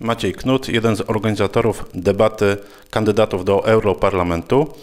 Maciej Knut, jeden z organizatorów debaty kandydatów do Europarlamentu.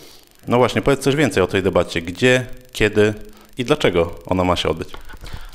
No właśnie, powiedz coś więcej o tej debacie. Gdzie, kiedy i dlaczego ona ma się odbyć?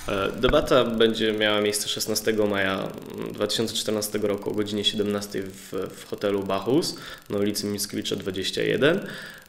E, debata będzie miała miejsce 16 maja 2014 roku o godzinie 17 w, w hotelu Bachus na ulicy Mickiewicza 21.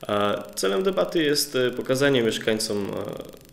E, celem debaty jest e, pokazanie mieszkańcom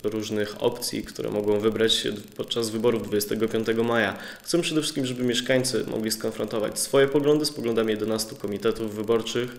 różnych opcji, które mogą wybrać podczas wyborów 25 maja. Chcę przede wszystkim, żeby mieszkańcy mogli skonfrontować swoje poglądy z poglądami 11 komitetów wyborczych,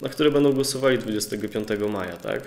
na które będą głosowali 25 maja, tak?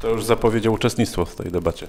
To już zapowiedział uczestnictwo w tej debacie.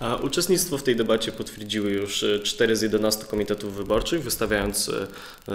A uczestnictwo w tej debacie potwierdziły już 4 e, z 11 komitetów wyborczych, wystawiając e,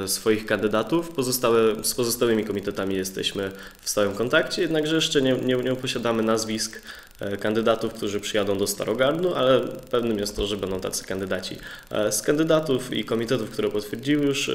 e, swoich kandydatów. Pozostałe, z pozostałymi komitetami jesteśmy w stałym kontakcie, jednakże jeszcze nie, nie, nie posiadamy nazwisk kandydatów, którzy przyjadą do Starogardu, ale pewnym jest to, że będą tacy kandydaci. Z kandydatów i komitetów, które potwierdziły już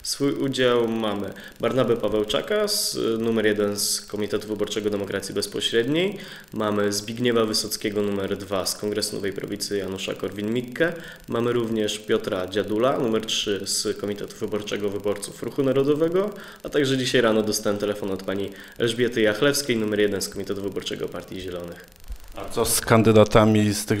swój udział mamy Barnabę Pawełczaka, z, numer jeden z Komitetu Wyborczego Demokracji Bezpośredniej, mamy Zbigniewa Wysockiego numer dwa z Kongresu Nowej Prawicy Janusza Korwin-Mikke, mamy również Piotra Dziadula, numer trzy z Komitetu Wyborczego Wyborców Ruchu Narodowego, a także dzisiaj rano dostałem telefon od pani Elżbiety Jachlewskiej, numer jeden z Komitetu Wyborczego Partii Zielonych. A co z kandydatami z tych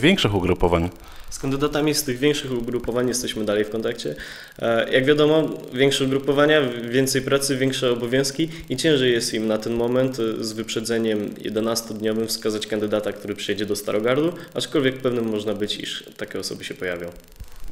większych ugrupowań? Z kandydatami z tych większych ugrupowań jesteśmy dalej w kontakcie. E, jak wiadomo, większe ugrupowania, więcej pracy, większe obowiązki i ciężej jest im na ten moment e, z wyprzedzeniem 11-dniowym wskazać kandydata, który przyjedzie do Starogardu, aczkolwiek pewnym można być, iż takie osoby się pojawią.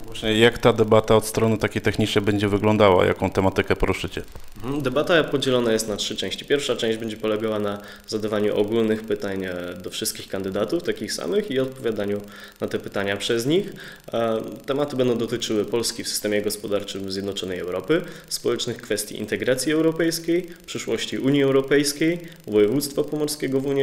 Właśnie jak ta debata od strony takiej technicznej będzie wyglądała? Jaką tematykę poruszycie? Mhm, debata podzielona jest na trzy części. Pierwsza część będzie polegała na zadawaniu ogólnych pytań e, do wszystkich kandydatów, takich samych, i odpowiadaniu na te pytania przez nich. E, tematy będą dotyczyły Polski w systemie gospodarczym Zjednoczonej Europy, społecznych kwestii integracji europejskiej, przyszłości Unii Europejskiej, województwa pomorskiego w Unii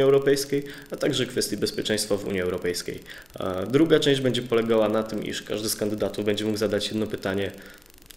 Europejskiej, a także kwestii bezpieczeństwa w Unii Europejskiej. E, druga część będzie polegała na tym, iż każdy z kandydatów będzie mógł zadać jedno pytanie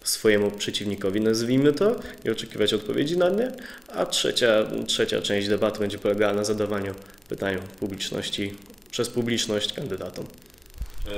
swojemu przeciwnikowi, nazwijmy to, i oczekiwać odpowiedzi na nie, a trzecia, trzecia część debaty będzie polegała na zadawaniu pytań publiczności przez publiczność kandydatom.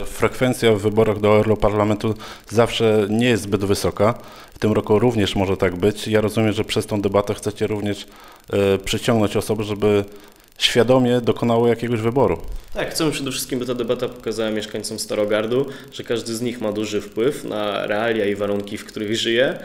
Frekwencja w wyborach do Europarlamentu zawsze nie jest zbyt wysoka. W tym roku również może tak być. Ja rozumiem, że przez tą debatę chcecie również e, przyciągnąć osoby, żeby świadomie dokonało jakiegoś wyboru. Tak, chcemy przede wszystkim, by ta debata pokazała mieszkańcom Starogardu, że każdy z nich ma duży wpływ na realia i warunki, w których żyje.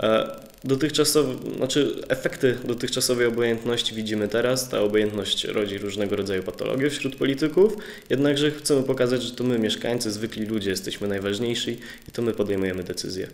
E, dotychczasowe, znaczy efekty dotychczasowej obojętności widzimy teraz. Ta obojętność rodzi różnego rodzaju patologie wśród polityków, jednakże chcemy pokazać, że to my, mieszkańcy, zwykli ludzie, jesteśmy najważniejsi i to my podejmujemy decyzje.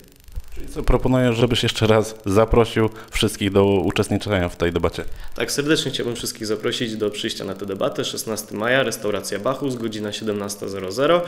Czyli co proponuję, żebyś jeszcze raz zaprosił wszystkich do uczestniczenia w tej debacie. Tak, serdecznie chciałbym wszystkich zaprosić do przyjścia na tę debatę. 16 maja, restauracja Bachus, godzina 17.00.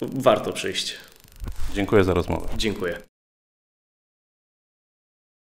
Warto przyjść. Dziękuję za rozmowę. Dziękuję.